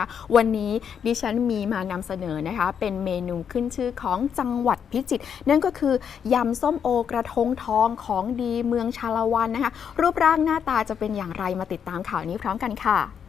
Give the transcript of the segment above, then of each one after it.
นะคะวันนี้ดิฉันมีมานำเสนอนะคะ เป็นเมนูขึ้นชื่อของจังหวัดพิจิตรนั่นก็คือยำส้มโอกระทงทองของดีเมืองชาละวันนะคะ รูปร่างหน้าตาจะเป็นอย่างไรมาติดตามข่าวนี้พร้อมกันค่ะ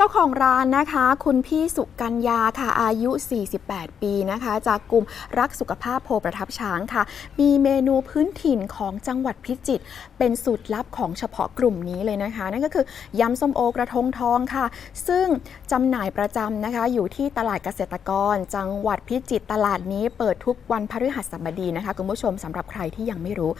เจ้าของร้านนะคะ คุณพี่สุกัญญาค่ะอายุ 48 ปีนะคะ จากกลุ่มรักสุขภาพโพประทับช้างค่ะ มีเมนูพื้นถิ่นของจังหวัดพิจิตรเป็นสูตรลับของเฉพาะกลุ่มนี้เลยนะคะ นั่นก็คือยำส้มโอกระทงทองค่ะ ซึ่งจำหน่ายประจำนะคะ อยู่ที่ตลาดเกษตรกร จังหวัดพิจิตรตลาดนี้เปิดทุกวันพฤหัสบดีนะคะคุณผู้ชมสำหรับใครที่ยังไม่รู้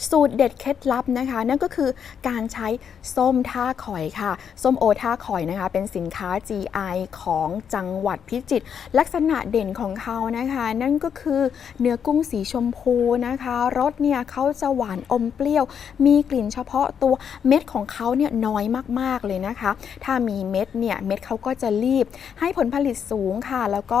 สูตรเด็ดเคล็ดลับนะคะ นั่นก็คือการใช้ส้มท่าข่อยค่ะส้มโอท่าข่อยนะคะเป็นสินค้า GI ของจังหวัดพิจิตรลักษณะเด่นของเขานะคะ นั่นก็คือเนื้อกุ้งสีชมพูนะคะรสเนี่ยเขาจะหวานอมเปรี้ยว มีกลิ่นเฉพาะตัวเม็ดของเขาเนี่ยน้อยมากๆเลยนะคะ ถ้ามีเม็ดเนี่ยเม็ดเขาก็จะรีบ ให้ผลผลิตสูงค่ะ แล้วก็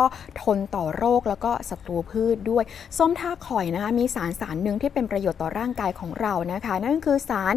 ทนต่อโรคแล้วก็ศัตรูพืชด้วย ส้มท่าข่อยนะคะมีสารสารหนึ่งที่เป็นประโยชน์ต่อร่างกายของเรานะคะ นั่นคือสาร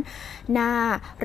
นา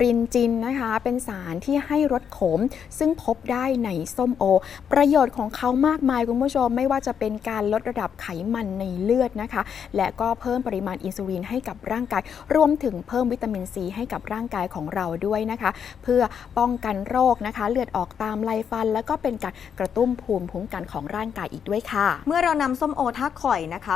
รินจินนะคะ เป็นสารที่ให้รสขมซึ่งพบได้ในส้มโอ ประโยชน์ของเขามากมายคุณผู้ชม ไม่ว่าจะเป็นการลดระดับไขมันในเลือดนะคะ และก็เพิ่มปริมาณอินซูลินให้กับร่างกาย รวมถึงเพิ่มวิตามินซีให้กับร่างกายของเราด้วยนะคะ เพื่อป้องกันโรคนะคะ เลือดออกตามไรฟัน แล้วก็เป็นการกระตุ้นภูมิคุ้มกันของร่างกายอีกด้วยค่ะ เมื่อเรานำส้มโอท่าข่อยนะคะ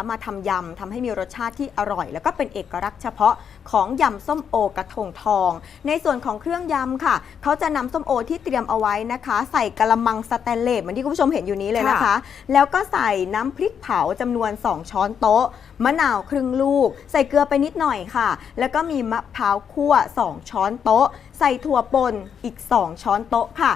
มาทำยำทำให้มีรสชาติที่อร่อย แล้วก็เป็นเอกลักษณ์เฉพาะของยำส้มโอกระทงทอง ในส่วนของเครื่องยำค่ะ เขาจะนำส้มโอที่เตรียมเอาไว้นะคะ ใส่กระมังสแตนเลสเหมือนที่คุณผู้ชมเห็นอยู่นี้เลยนะคะค่ะแล้วก็ใส่น้ำพริกเผาจำนวน 2 ช้อนโต๊ะ มะนาวครึ่งลูก ใส่เกลือไปนิดหน่อยค่ะ แล้วก็มีมะพร้าวคั่ว 2 ช้อนโต๊ะ ใส่ถั่วป่นอีก 2 ช้อนโต๊ะค่ะ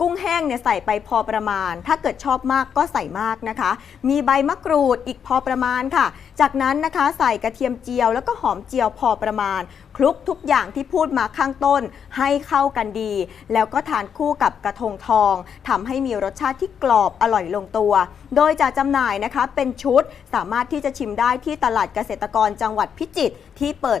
กุ้งแห้งเนี่ยใส่ไปพอประมาณ ถ้าเกิดชอบมากก็ใส่มากนะคะ มีใบมะกรูดอีกพอประมาณค่ะ จากนั้นนะคะใส่กระเทียมเจียว แล้วก็หอมเจียวพอประมาณ คลุกทุกอย่างที่พูดมาข้างต้นให้เข้ากันดี แล้วก็ทานคู่กับกระทงทองทำให้มีรสชาติที่กรอบอร่อยลงตัว โดยจะจำหน่ายนะคะเป็นชุดสามารถที่จะชิมได้ที่ตลาดเกษตรกรจังหวัดพิจิตรที่เปิด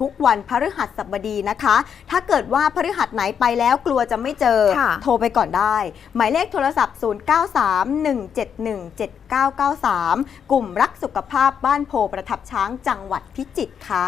ทุกวันพฤหัสบดีนะคะ ถ้าเกิดว่าพฤหัสไหนไปแล้วกลัวจะไม่เจอค่ะโทรไปก่อนได้ หมายเลขโทรศัพท์ 0931717993 กลุ่มรักสุขภาพบ้านโพประทับช้างจังหวัดพิจิตรค่ะ